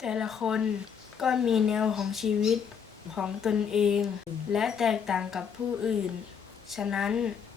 แต่ละคนก็มีแนวของชีวิตของตนเอง และแตกต่างกับผู้อื่น ฉะนั้น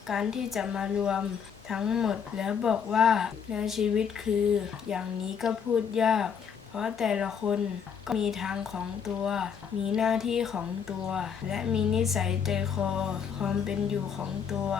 การที่จะมารวมทั้งหมดแล้วบอกว่าแนวชีวิตคือ อย่างนี้ก็พูดยาก เพราะแต่ละคนก็มีทางของตัว มีหน้าที่ของตัว และมีนิสัยใจคอ ความเป็นอยู่ของตัว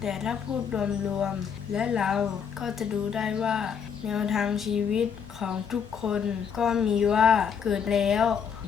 แต่ถ้าพูดรวมๆ และเราก็จะดูได้ว่า แนวทางชีวิตของทุกคนก็มีว่าเกิดแล้ว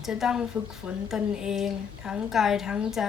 จะต้องฝึกฝนตนเอง ทั้งกายทั้งใจ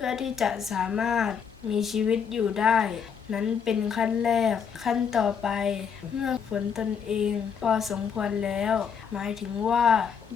พื่อที่จะสามารถมีชีวิตอยู่ได้ นั้นเป็นขั้นแรก ขั้นต่อไป เมื่อฝนตนเองพอสมควรแล้ว หมายถึงว่า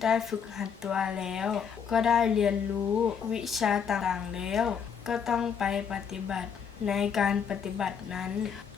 ได้ฝึกหัดตัวแล้ว ก็ได้เรียนรู้วิชาต่างๆแล้ว ก็ต้องไปปฏิบัติในการปฏิบัตินั้น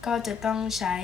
ก็จะต้องใช้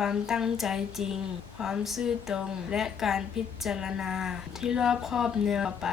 ความตั้งใจจริง ความซื่อตรง และการพิจารณา ที่รอบครอบแนวไป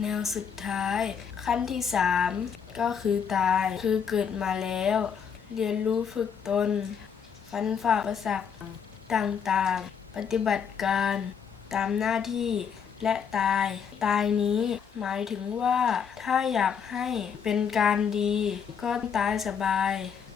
แนวสุดท้าย ขั้นที่ 3 ก็คือตาย คือเกิดมาแล้ว เรียนรู้ฝึกตน ฟันฝ่าอุปสรรคต่างๆ ปฏิบัติการตามหน้าที่และตาย ตายนี้หมายถึงว่าถ้าอยากให้เป็นการดี ก็ตายสบาย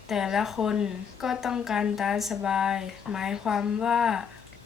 แต่ละคนก็ต้องการตายสบาย หมายความว่า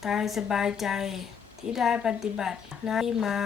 ตายสบายใจที่ได้ปฏิบัติหน้าที่มา